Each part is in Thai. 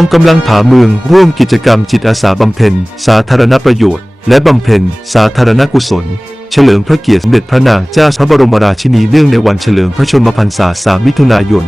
องกำลังผาเมืองร่วมกิจกรรมจิตอาสาบำเพ็ญ สาธารณประโยชน์ และบำเพ็ญ สาธารณกุศล เฉลิมพระเกียรติสมเด็จพระนางเจ้าพระบรมราชินีเนื่องในวันเฉลิมพระชนมพรรษา 3 มิถุนายน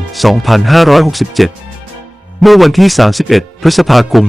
2567 เมื่อวันที่ 31 พฤษภาคม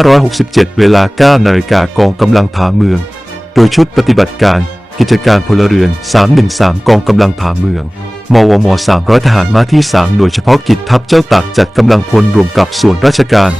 2567 เวลา 9 นาฬิกากองกำลังผาเมือง โดยชุดปฏิบัติการ กิจการพลเรือน 313 กองกำลังผาเมือง มวม 300 ทหารม้าที่ 3 หน่วยเฉพาะกิจทัพเจ้าตากจัดกำลังพลรวมกับส่วนราชการ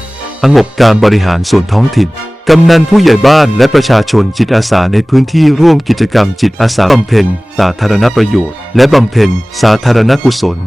องบการบริหารส่วนท้องถิ่น กำนันผู้ใหญ่บ้านและประชาชนจิตอาสาในพื้นที่ร่วมกิจกรรมจิตอาสาบำเพ็ญสาธารณประโยชน์ และบำเพ็ญสาธารณกุศล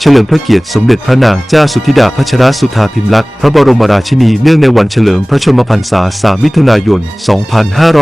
เฉลิมพระเกียรติสมเด็จพระนางเจ้าสุธิดาพัชรสุธาพิมลักษณ์พระบรมราชินีเนื่องในวันเฉลิมพระชนมพรรษา 3 มิถุนายน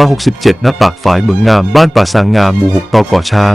2567 ณ ปากฝายเมืองงามบ้านป่าสางงามหมู่ 6 ตอก่อช้าง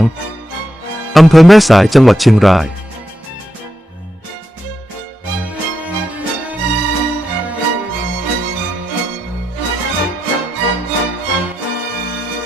อำเภอแม่สายจังหวัดเชียงราย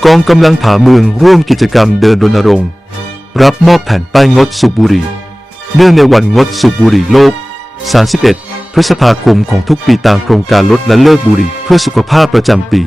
กองกำลังผาเมืองร่วมกิจกรรมเดินรณรงค์ รับมอบแผ่นป้ายงดสูบบุหรี่ เนื่องในวันงดสูบบุหรี่โลก 31 พฤษภาคมของทุกปีตามโครงการลดและเลิกบุหรี่เพื่อสุขภาพประจำปี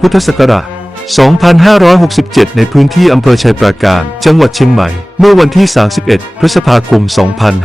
พุทธศักราช 2567 ในพื้นที่อำเภอชัยปราการ จังหวัดเชียงใหม่ เมื่อวันที่ 31 พฤษภาคม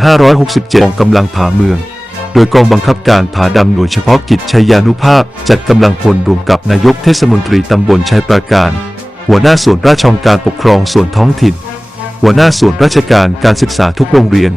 2567กองกำลังผาเมือง โดยกองบังคับการผาดำหน่วยเฉพาะกิจชัยยานุภาพ จัดกำลังพลรวมกับนายกเทศมนตรีตำบลชัยปราการ หัวหน้าส่วนราชองการปกครองส่วนท้องถิ่น หัวหน้าส่วนราชการการศึกษาทุกโรงเรียน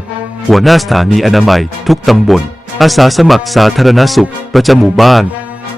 หัวหน้าสถานีอนามัย ทุกตำบล อาสาสมัครสาธารณสุข ประจำหมู่บ้าน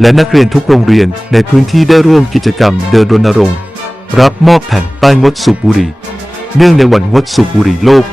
และนักเรียนทุกโรงเรียนในพื้นที่ได้ร่วมกิจกรรมเดินรณรงค์ รับมอบแผ่นป้ายงดสูบบุหรี่ เนื่องในวันงดสูบบุหรี่โลก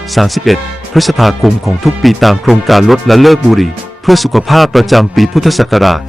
31 พฤษภาคมของทุกปีตามโครงการลดและเลิกบุหรี่เพื่อสุขภาพประจำปีพุทธศักราช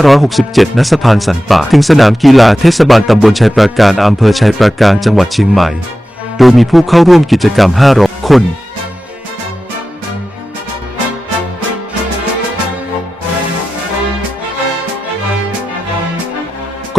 2567 ณ สะพานสันป่า ถึงสนามกีฬาเทศบาลตำบลชัยปราการอำเภอชัยปราการจังหวัดเชียงใหม่ โดยมีผู้เข้าร่วมกิจกรรม 500 คน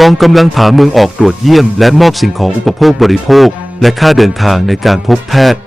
องกำลังผาเมืองออกตรวจเยี่ยม และมอบสิ่งของอุปโภคบริโภค และค่าเดินทางในการพบแพทย์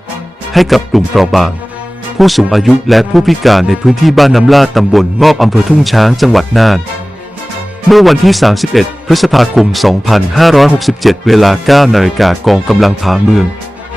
ให้กับกลุ่มเปราะบาง ผู้สูงอายุและผู้พิการในพื้นที่บ้านน้ำลาดตำบลงอบอำเภอทุ่งช้างจังหวัดน่าน เมื่อวันที่ 31 พฤษภาคม 2567 เวลา 9นาฬิกากองกำลังผาเมือง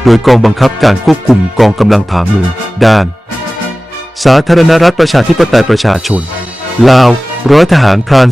โดยกองบังคับการควบคุมกองกำลังผาเมือง ด้าน สาธารณรัฐประชาธิปไตยประชาชน ลาวร้อยทหารพราน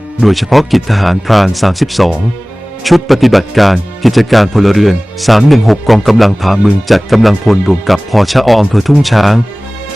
3208 หน่วยเฉพาะกิจทหารพราน 32 ชุดปฏิบัติการกิจการพลเรือน 316 กองกำลังผาเมืองจัดกำลังพลรวมกับพชออำเภอทุ่งช้าง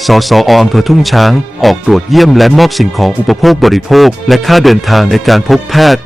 สสออำเภอทุ่งช้าง ออกตรวจเยี่ยมและมอบสิ่งของอุปโภคบริโภค และค่าเดินทางในการพบแพทย์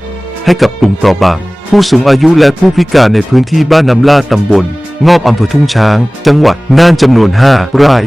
ให้กับกลุ่มเปราะบางผู้สูงอายุและผู้พิการในพื้นที่บ้านน้ำลาดตำบล งอบอำเภอทุ่งช้าง จังหวัดน่านจำนวน 5 ราย